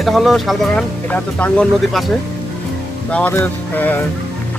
এটা হলো শালবাগান, এটা হচ্ছে টাঙ্গন নদীর পাশে। তো আমাদের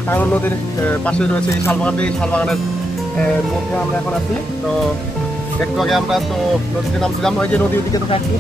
টাঙ্গন নদীর পাশে রয়েছে এই শালবাগান এই শালবাগানের মধ্যে আমরা এখন আছি। তো একটু আগে আমরা তো নদীতে নামছিলাম, ওই যে নদী ওইদিকে তো কাটছি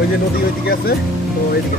ওই যে নদী ওইদিকে আছে, তো এইদিকে।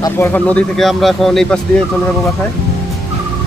তারপর এখন নদী থেকে আমরা এখন এই পাশ দিয়ে চলে যাব বাসায়।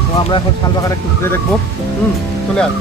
তো আমরা এখন শালবাগান একটু ঘুরে দেখব। হুম, চলে আস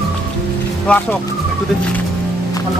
তো আসো, একটু দেখি। এই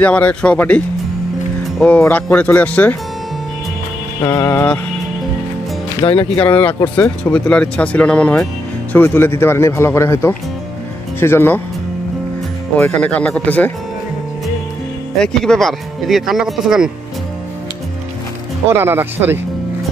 যে আমার এক সহপাঠী, ও রাগ করে চলে আসছে। জানি না কি কারণে রাগ করছে, ছবি তোলার ইচ্ছা ছিল না মনে হয়। ছবি তুলে দিতে পারেনি ভালো করে হয়তো সেই জন্য ও এখানে কান্না করতেছে। এই কী কি ব্যাপার? এদিকে কান্না করতেছে কেন? ও, না না না সরি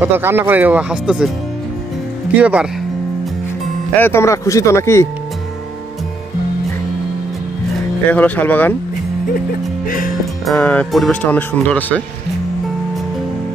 ও তো কান্না করে ও হাসতেছে। কি ব্যাপার? এ তোমরা খুশি তো নাকি? এ হলো শালবাগান পরিবেশটা অনেক সুন্দর আছে।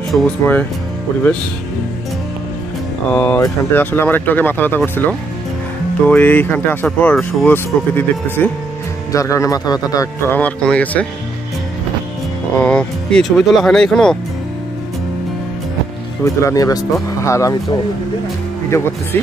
সবুজময় পরিবেশ। এখানটায় আসলে আমার একটু আগে মাথা ব্যথা করছিল। তো এইখানটায় আসার পর সবুজ প্রকৃতি দেখতেছি। যার কারণে মাথা ব্যথাটা একটু আমার কমে গেছে। ও, কি, ছবি তোলা হয় না এখনও? ছবি তোলা নিয়ে ব্যস্ত। আর আমি তো ভিডিও করতেছি।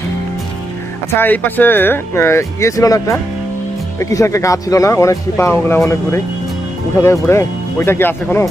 আচ্ছা এই পাশে ইয়ে ছিল না একটা? কিসে একটা গাছ ছিল না? অনেক শিপা ওগুলা অনেক দূরে। উঠা যায় ঘুরে ওইটা কি আছে কোনো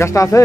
গাছটা আছে?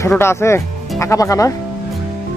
ছোটটা আছে? আঁকা পাকা না?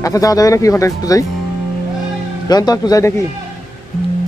আচ্ছা যাওয়া যাবে নাকি ওখানে একটু যাই? জয়ন্ত একটু যাই দেখি।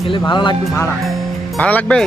গেলে ভাড়া লাগবে ভাড়া। ভাড়া লাগবে?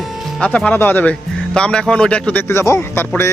আচ্ছা ভাড়া দেওয়া যাবে। তো আমরা এখন ওইটা একটু দেখতে যাব। তারপরে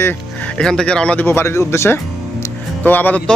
এখান থেকে রওনা দিব বাড়ির উদ্দেশ্যে। তো আপাতত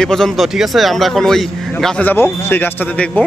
এই পর্যন্ত ঠিক আছে? আমরা এখন ওই গাছে যাব সেই গাছটাতে দেখব।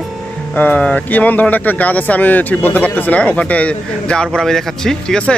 কি এমন ধরনের একটা গাছ আছে আমি ঠিক বলতে পারতেছি না ওখানটায় যাওয়ার পর আমি দেখাচ্ছি ঠিক আছে?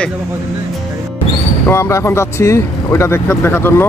তো আমরা এখন যাচ্ছি ওইটা দেখা দেখার জন্য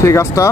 সেই গাছটা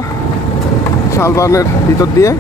শালবানের ভিতর দিয়ে।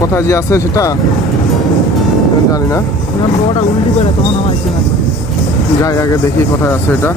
কোথায় যে আছে সেটা জানি না। যাই আগে দেখি কোথায় আছে এটা।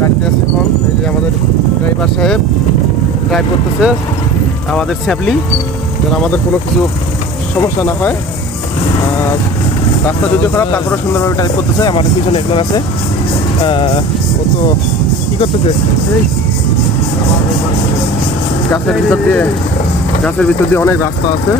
গাড়িতে আছি এখন, এই যে আমাদের ড্রাইভার সাহেব ড্রাইভ করতেছে। আমাদের স্যাবলি যেন আমাদের কোনো কিছু সমস্যা না হয়। রাস্তা যদিও খারাপ তারপরে সুন্দরভাবে ড্রাইভ করতেছে, আমাদের পিছনে একজন আছে। ও তো কী করতেছে? গাছের ভিতর দিয়ে, গাছের ভিতর দিয়ে অনেক রাস্তা আছে,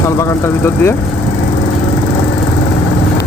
শালবাগানটার ভিতর দিয়ে।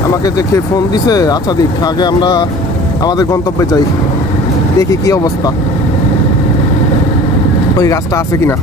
আমাকে দেখে ফোন দিছে আচ্ছা দিক, আগে আমরা আমাদের গন্তব্যে যাই। দেখি কি অবস্থা। ওই গাছটা আছে কিনা।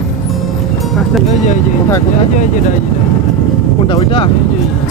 কোনটা ওইটা?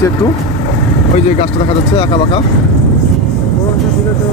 একটু ওই যে গাছটা দেখা যাচ্ছে আঁকা বাঁকা তো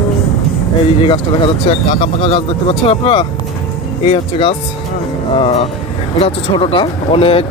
এই যে গাছটা দেখা যাচ্ছে একটা আঁকা পাকা গাছ দেখতে পাচ্ছেন আপনারা? এই হচ্ছে গাছ। আহ, এটা হচ্ছে ছোটটা অনেক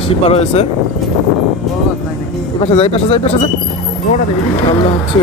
শিপা রয়েছে। পাশে যাই পাশে যাই পাশে যাই। আমরা হচ্ছে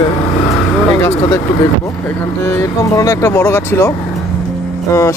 এই গাছটাতে একটু দেখব। এখানতে এরকম ধরনের একটা বড় গাছ ছিল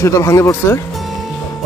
সেটা ভাঙে পড়ছে।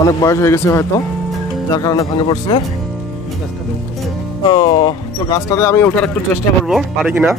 অনেক বয়স হয়ে গেছে হয়তো, যার কারণে ভাঙে পড়ছে। ও, তো গাছটাতে আমি ওঠার একটু চেষ্টা করব, পারি কিনা?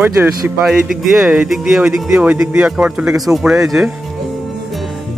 ওই যে শিপা এই দিক দিয়ে, এই দিক দিয়ে, ওই দিক দিয়ে, ওই দিক দিয়ে একেবারে চলে গেছে উপরে, এই যে।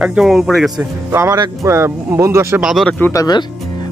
একদম উপরে গেছে। তো আমার এক বন্ধু আসে বাদর একটু টাইপের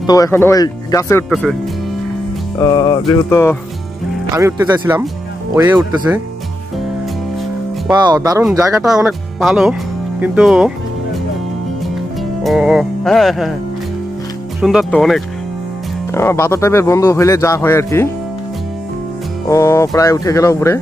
তো এখন ওই গাছে উঠতেছে। যেহেতু আমি উঠতে চাইছিলাম ওই উঠতেছে। ওয়াও দারুণ জায়গাটা অনেক ভালো, কিন্তু ও হ্যাঁ হ্যাঁ সুন্দর তো অনেক। বাদর টাইপের বন্ধু হইলে যা হয় আর কি। ও প্রায় উঠে গেল উপরে।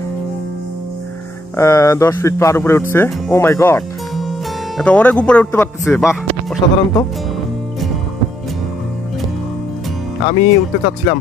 দশ ফিট পার উপরে উঠছে। ও মাই গড এত অনেক উপরে উঠতে পারতেছে, বাহ, অসাধারণ তো। আমি উঠতে চাচ্ছিলাম।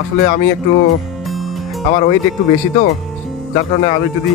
আসলে আমি একটু আমার ওয়েট একটু বেশি তো যার কারণে আমি যদি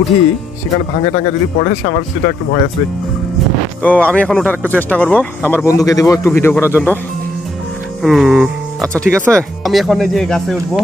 উঠি সেখানে ভাঙে টাঙে যদি পড়ে আমার সেটা একটু ভয় আছে। তো আমি এখন ওঠার একটু চেষ্টা করব আমার বন্ধুকে দেবো একটু ভিডিও করার জন্য। আচ্ছা ঠিক আছে? আমি এখন এই যে গাছে উঠবো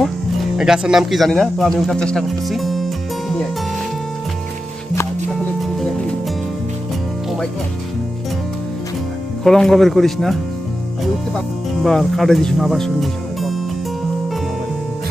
গাছের নাম কি জানি না তো আমি ওঠার চেষ্টা করতেছি। Oh my বের করিস না। বার কাটে দিস না আবার শুরু দিস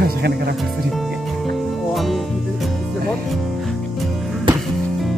সেখানে খারাপ করছিস ও আমি উঠতে- উঠতে পারব?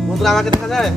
দূরে আগাকে দেখা যায়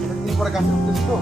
অনেকদিন পরে গাছে উঠতেছি তো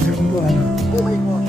এরকম তো হয় না Oh my God.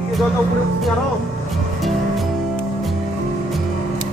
কি জলটা উপরে উঠছে জানো?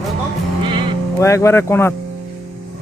জানো তো? ও একবারে কোনা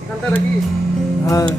এখানটা নাকি? হ্যাঁ।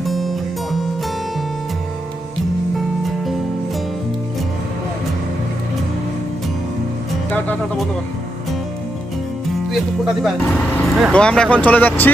তো আমরা এখন চলে যাচ্ছি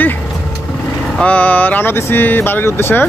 রওনা দিছি বাড়ির উদ্দেশ্যে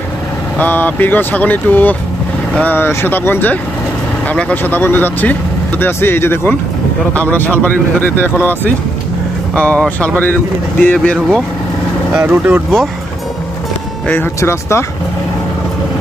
পীরগঞ্জ ছাগনি টু সেতাবগঞ্জে আমরা এখন সেতাবগঞ্জে যাচ্ছি। আছি এই যে দেখুন আমরা শালবাড়ির ভিতরেতে এখনও আছি। শালবাড়ির দিয়ে বের হব রুটে উঠবো। এই হচ্ছে রাস্তা।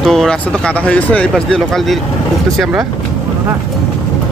তো রাস্তা তো কাদা হয়ে গেছে এই পাশ দিয়ে লোকাল দিয়ে উঠতেছি আমরা।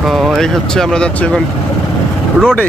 তো এই হচ্ছে আমরা যাচ্ছি এখন রোডে